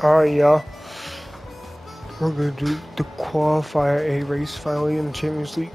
Alright, y'all. We're gonna do the qualifier A race finally in the Champions League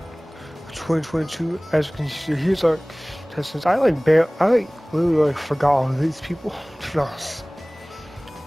2022. As you can see, here's our contestants. I like bare, I like literally like forgot all these people. To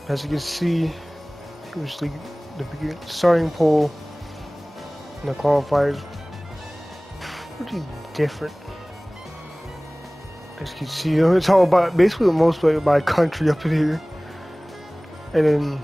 as you can see, it was the the beginning, starting pole and the qualifiers pretty different. As you can see, it's all about basically the most of by country up in here. And then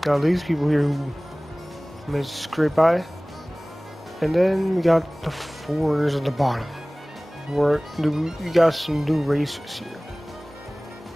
got these people here who made scrape by. And then we got the fours at the bottom. Where we got some new races here.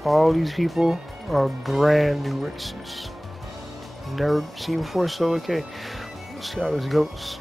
All these people are brand new races. Never seen before, so okay. Let's see how this goes.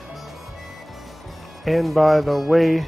And by the way, you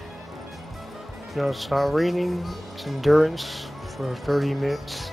know, it's not raining, it's endurance for 30 minutes.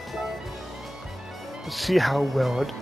Let's see how well I do.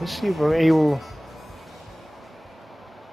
Let's see if I'm able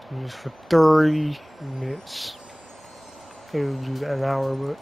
to use for 30 minutes. Maybe we'll do an hour, but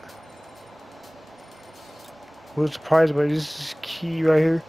was surprised by this is key right here.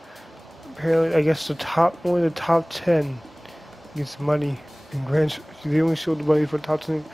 Apparently, I guess the top, only the top 10 gets money in Grand. They only showed the money for the top 10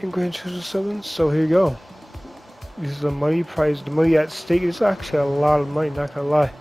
in Gran Turismo 7. So here you go. This is the money prize. The money at stake is actually a lot of money, not gonna lie.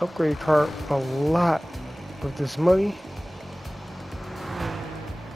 Upgrade car a lot with this money.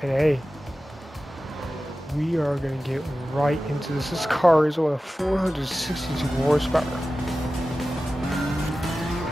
And hey, we are gonna get right into this. This car is only 462 horsepower.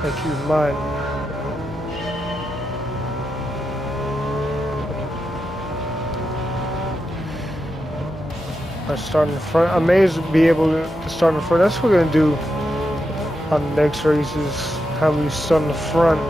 Keep in mind, I start in front. I may as well be able to start in front. That's what we're gonna do on the next races. Have we start in the front?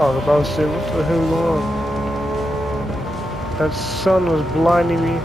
Oh, the about to what the hell going on? That sun was blinding me.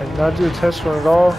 And not do a test run at all.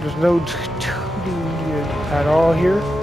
There's no tooting at all here.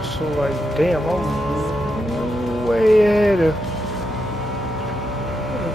Also like, damn, I'm way ahead of,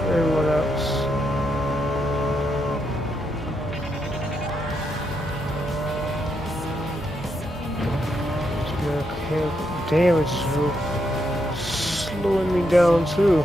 everyone else. Is real slowing me down too.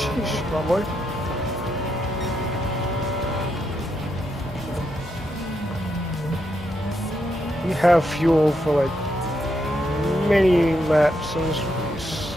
Sheesh, my boy. Have fuel for like many laps on this race.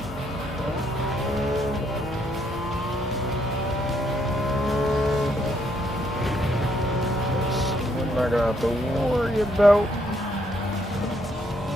I'm not gonna have to worry about.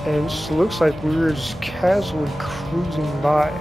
And it looks like we were just casually cruising by.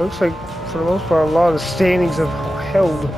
Looks like, for the most part, a lot of standings have held.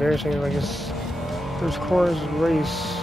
Embarrassing. Like it's there's corners race.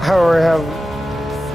I already have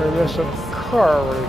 I messed up car already.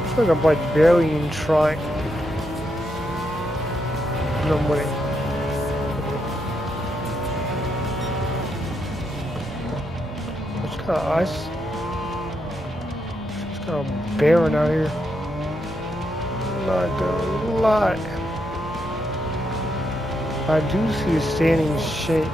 I feel like I'm like barely even trying. No winning. Kind of ice. It's kind of barren out here. Not a lot. I do see a standing shape.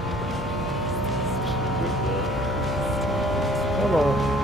Hold on.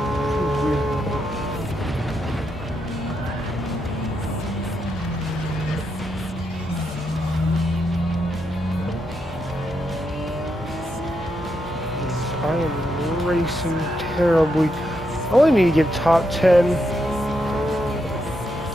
Terribly. I only need to get top 10.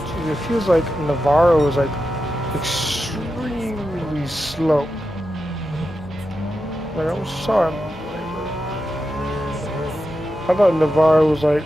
Jeez, it feels like Navarro is like extremely slow. Like, I'm sorry. I thought Navarro was like,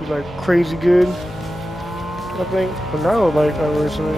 be like crazy good. I think, but now like I recently,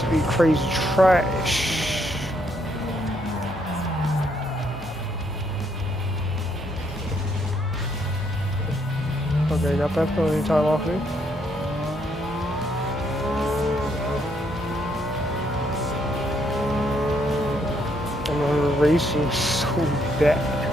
to be crazy trash. Got that penalty time off me. And we're racing so bad.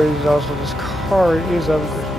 is also this car is upgraded.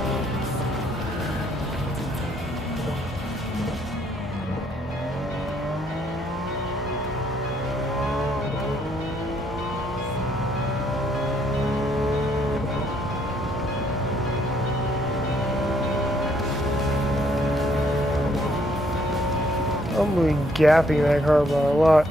Gapping that car by a lot.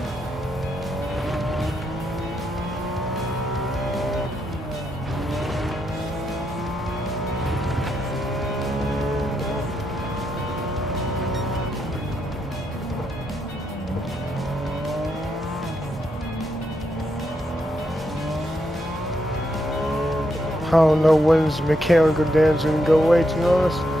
I don't know when's mechanical damage gonna go away, to be.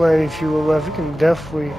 Plenty you fuel left. We can definitely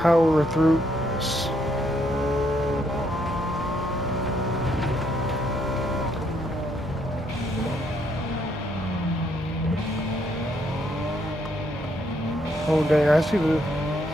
power through this. Oh dang, I see the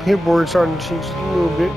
hitboard starting to change a little bit.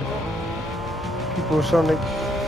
People are starting to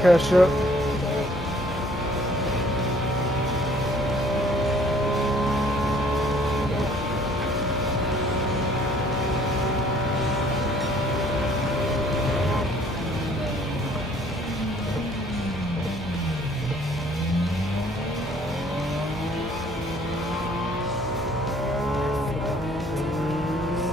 catch up.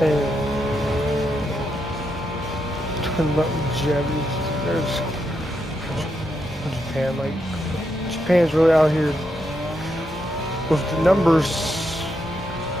Japanese, Japan, like, Japan's really out here with the numbers.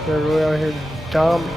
They're really out here dominating.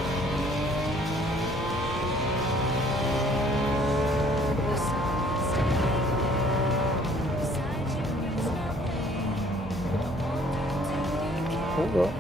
Hold up.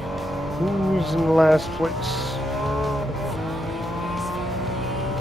Who's in the last place?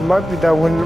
It might be that one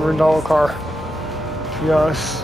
Renault car, to be honest.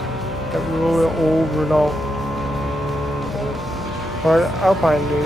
That really old Renault. Or Alpine, dude.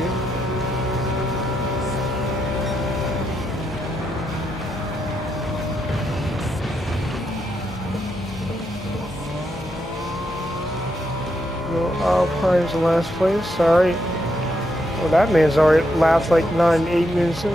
Alpine's last place. sorry. Well, that man's already laughed like 9, 8 minutes in.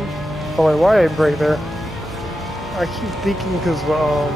Oh, why did I break there? I keep thinking because um,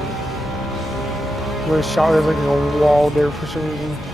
when shot there's like a wall there for some reason.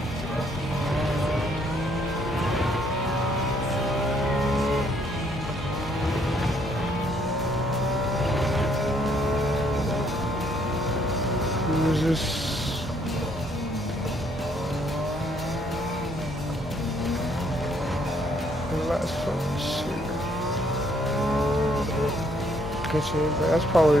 But that's probably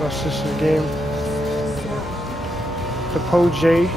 my sister's game. The Po J.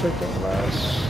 Second last.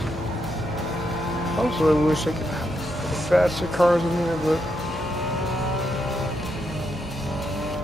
I also really wish I could have faster cars in here, but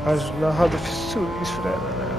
I just don't have the facilities for that right now.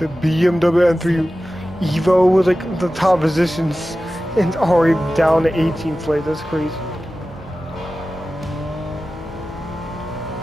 The BMW M3 Evo was like the top positions and already down to 18th place. That's crazy.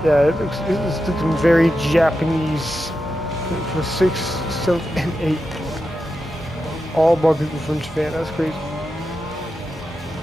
Yeah, it looks, it's looking very Japanese for 6th, 7th, and 8th. All more people from Japan. That's crazy.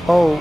Oh.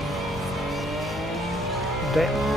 Damn.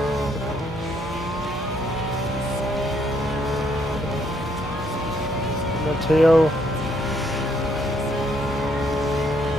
Mateo.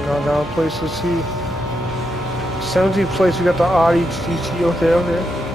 Gone down place, let's see. 17th place, we got the Audi GT. Okay, okay.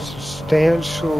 Substantial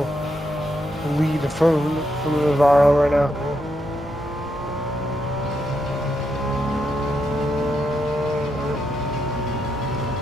lead from from Navarro right now.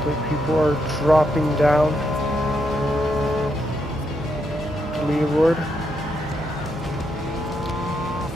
Think people are dropping down the leaderboard.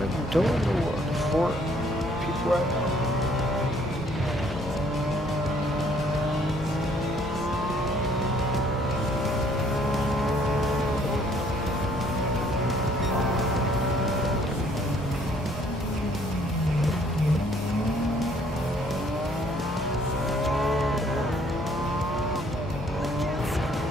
I don't know what for people right now.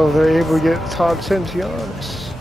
Know they're able to get top 10 to be honest.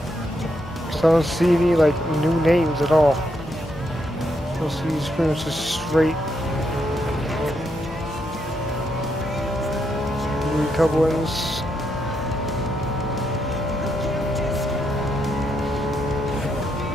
'Cause I don't see any like new names at all. I don't see these pretty much just straight couple wins.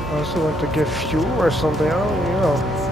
I also want to get fuel or something, I don't even know.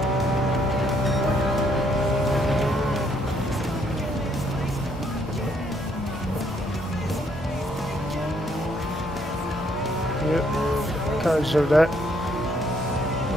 Kind of that.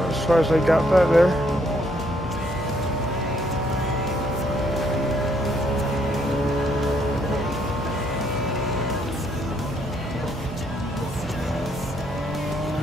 As far as I got that there.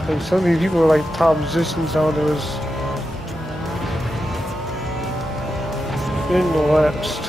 Like so many people were like top positions there was in the West.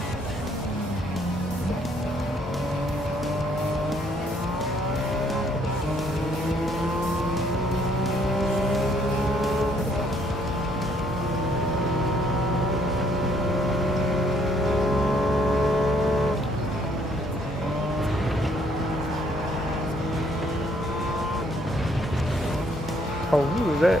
Oh, who was that?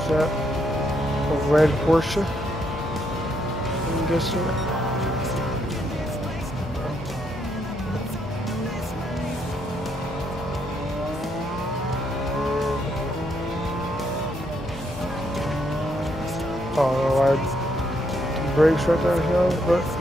Is that a red Porsche? I'm guessing. I why the brakes right there, but.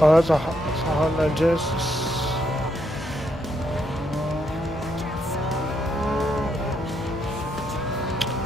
Oh, that's a, that's a Honda Genesis.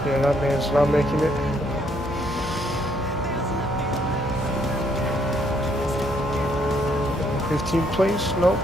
Yeah, that man's not making it. Fifteenth place? Nope.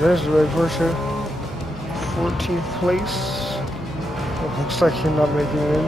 There's the red Porsche. 14th place. It looks like you're not making it in.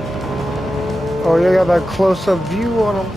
Oh, you got that close-up view on him.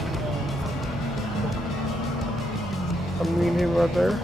I mean him right there.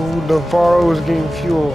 Ooh, Navarro is getting fuel.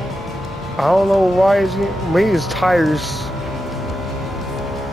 I don't know why he's getting, maybe his tires.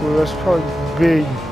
Well, that's probably big.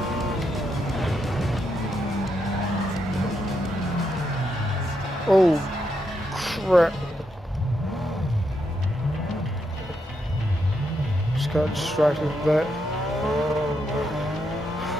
Distracted with that.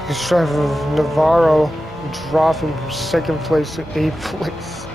Distracted with Navarro dropping from second place to eighth place.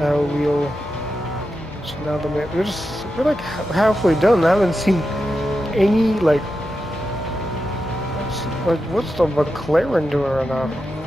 uh, wheel. So now the we're just we're like halfway done. I haven't seen any like like what's the McLaren doing right now?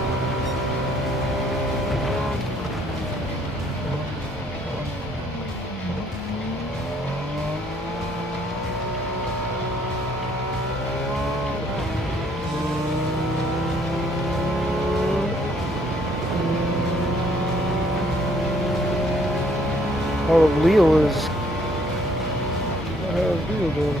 Hell Leo doing?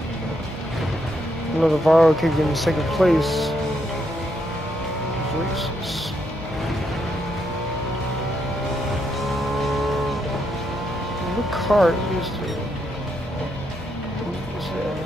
No, Navarro could get in second place. Races. What car is there? Who is that?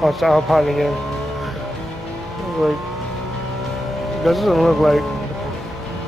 Oh, it's Alpine again. Like, doesn't look like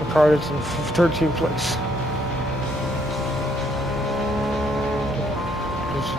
the car that's in 13th place.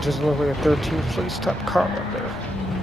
Doesn't look like a 13th place top car up there.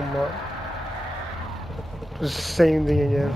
Uh, the same thing again.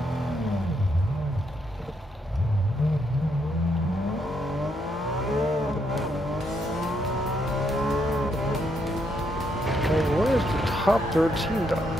Okay, where's the top 13 done?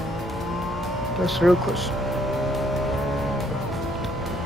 That's real question.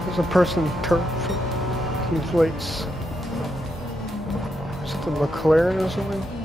There's a person turned from plates. Is it the McLaren or something?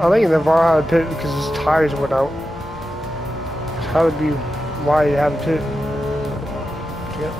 I think Navarro had a pit because his tires went out. How would be why you have a pit. Yep,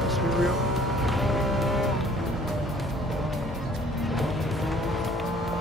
let's be real.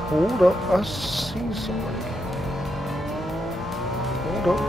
Hold up, I see somebody. Hold up.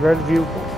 Red vehicle.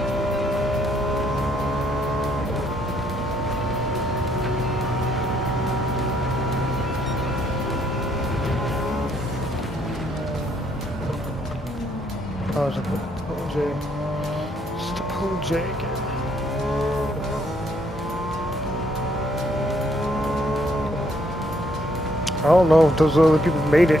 I don't know if those other people made it.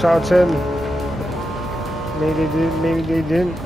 Top 10. Maybe they did, maybe they didn't. To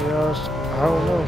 be honest, I don't know.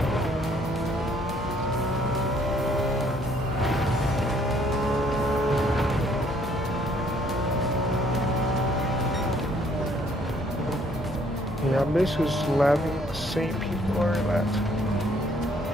Yeah, I'm basically just lapping the same people I lapped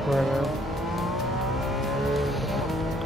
right now.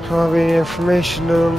Don't have any information on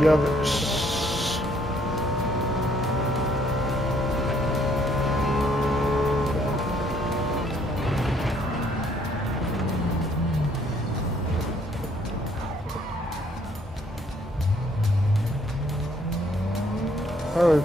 the others. I would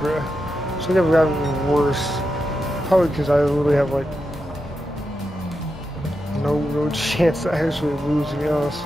bruh. It's never gotten worse. Probably because I literally have like no no chance of actually losing else.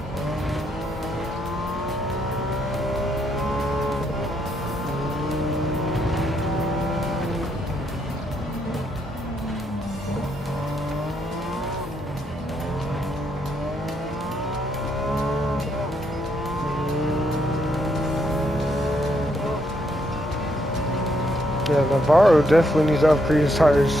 Definitely needs to upgrade his tires.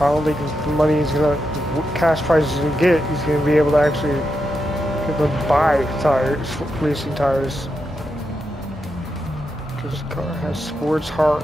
I don't think the money he's gonna, cash price he's gonna get, he's gonna be able to actually buy tires, racing tires. Because the car has sports heart.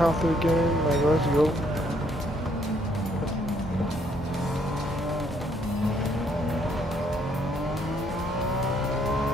The again, like let's go.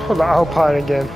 Oh, the Alpine again.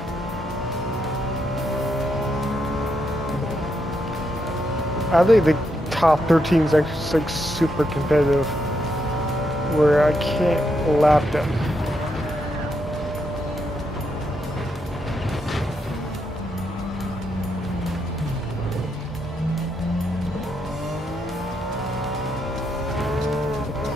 I think the top 13 is actually like super competitive, where I can't lap them.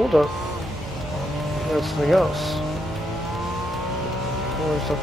Hold up. There's something else. Where's the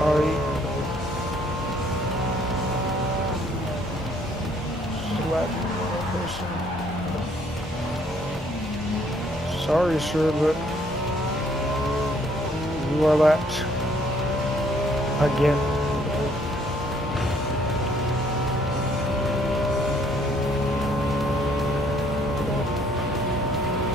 party? Person. Sorry, sir, but you are lapped again.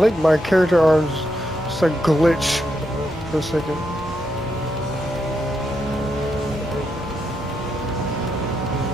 I think my character arms just like glitch for a second.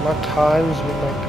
My times been like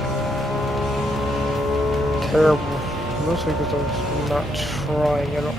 terrible. Mostly because I was not trying at all.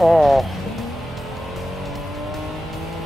Oh.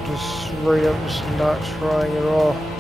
Just straight up just not trying at all.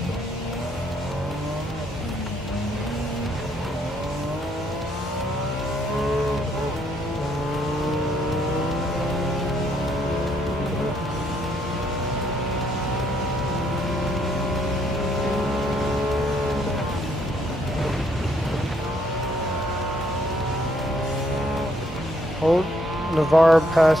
Navarre pass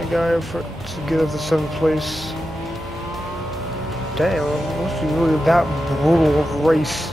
the guy for, to get up to seventh place. Damn, must be really that brutal of a race.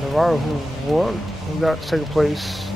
Navarro who won, who got second place,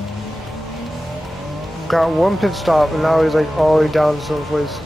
got one pit stop and now he's like all the way down to seventh place.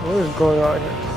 What is going on here?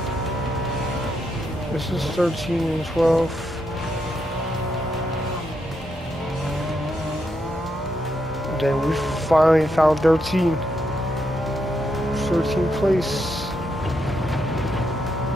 This is 13 and 12. Then we finally found 13. 13th place.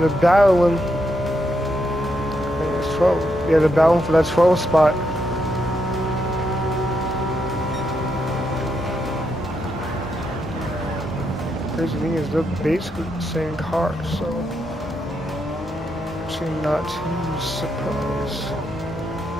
The battling. It's 12. Yeah, the battling for that 12 spot. Crazy thing is they're basically the same car, so I'm not too surprised.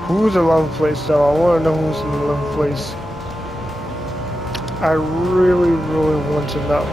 Who's in 11th place though? I want to know who's in 11th place. I really, really want to know.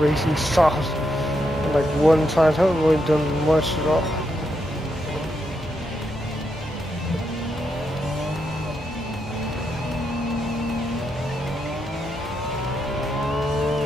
Racing sauce. Like one time, I haven't really done much at all.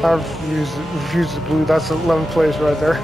I refuse, refuse the blue. That's 11th place right there.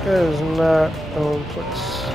It is not 11th place.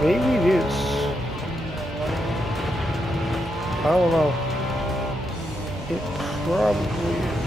Maybe it is. I don't know. It probably is.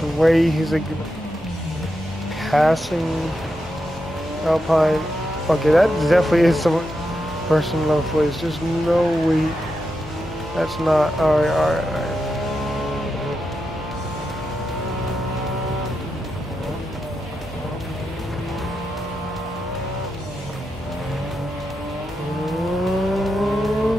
the way he's like passing Alpine. Okay, that definitely is some person place. There's no way. That's not. Alright, alright,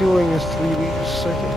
Refueling is 3 liters a second.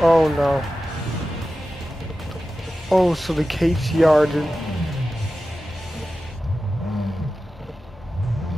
Oh no. Oh, so the GT-R did.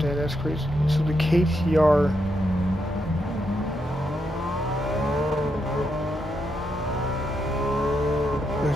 Damn, that's crazy. So the GT-R.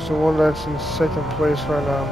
The one that's in second place right now.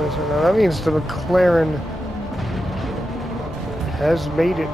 Now. That means the McLaren has made it.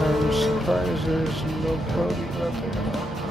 I'm surprised there's no podium out there.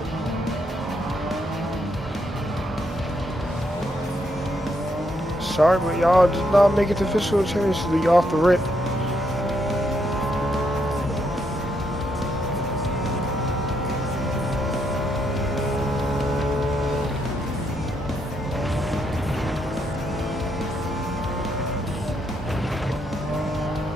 Sorry, but y'all did not make it to official championship league off the rip.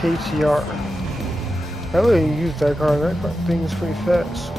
KTR. I really use that car. That thing is pretty fast.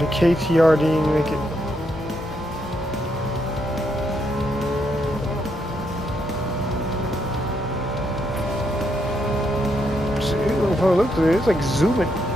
The KTR didn't make it. If I look at it, it's like zooming.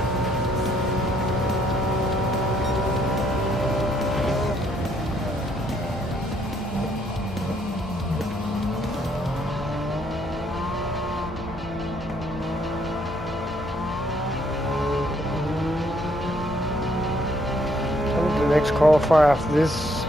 Qualifier after this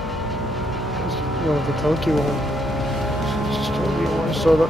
know, the Tokyo one. Just Tokyo one. So the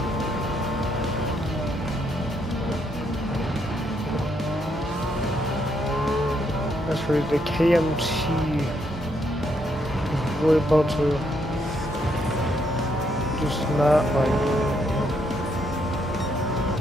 that's for the KMT is really about to just not like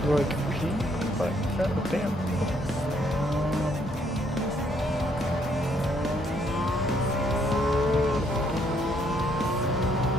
really compete like that. Damn.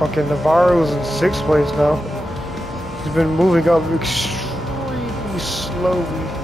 Okay, Navarro's in sixth place now. He's been moving up extremely slowly.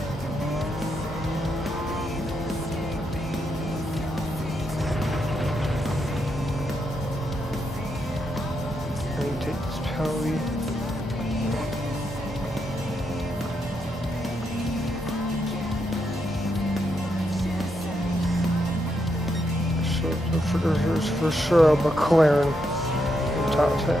Sure a McLaren in top 10.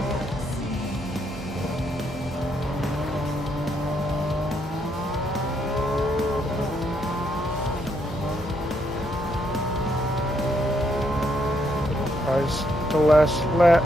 Guys, the last lap.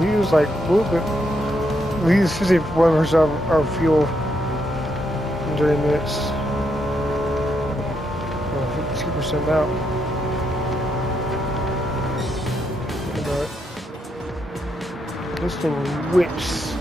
We use like bit we use 51% of our fuel in 30 minutes. Oh, 52% now. This thing whips.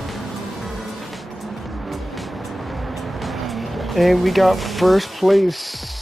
And we got first place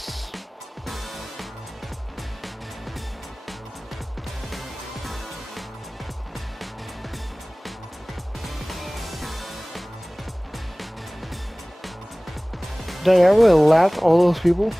Dang, I really lapped all those people.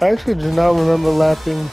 I actually do not remember lapping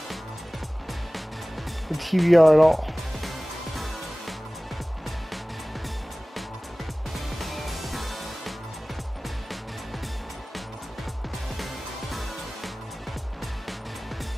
the TVR at all.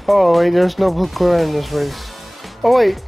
Oh wait, there's no McLaren in this race. Oh wait.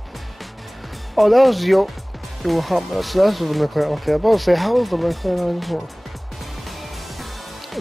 Oh, that was Yo Yokohama. So that's the McLaren. Okay, I'm about to say, how was the McLaren on this one?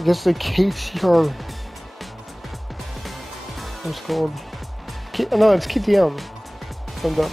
Guess the KTR. What's called? K no, it's KTM. I'm done.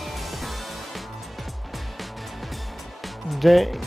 Dang.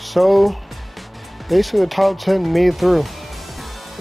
So, basically the top 10 made through.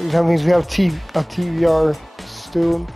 That means we have T a TVR still.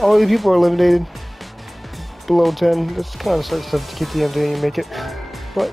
All the people are eliminated below 10. This kind of sucks that KTM didn't make it. But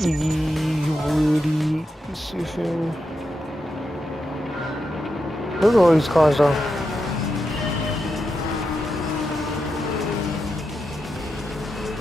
Woody, see if Look at all these cars though.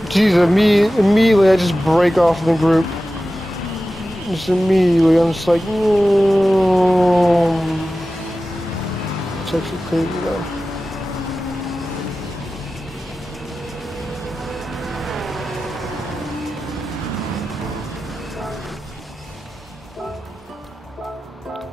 Jesus, me immediately I just break off the group. Just immediately, I'm just like, mm. it's actually crazy though.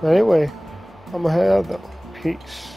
Anyway, I'm gonna out though. Peace.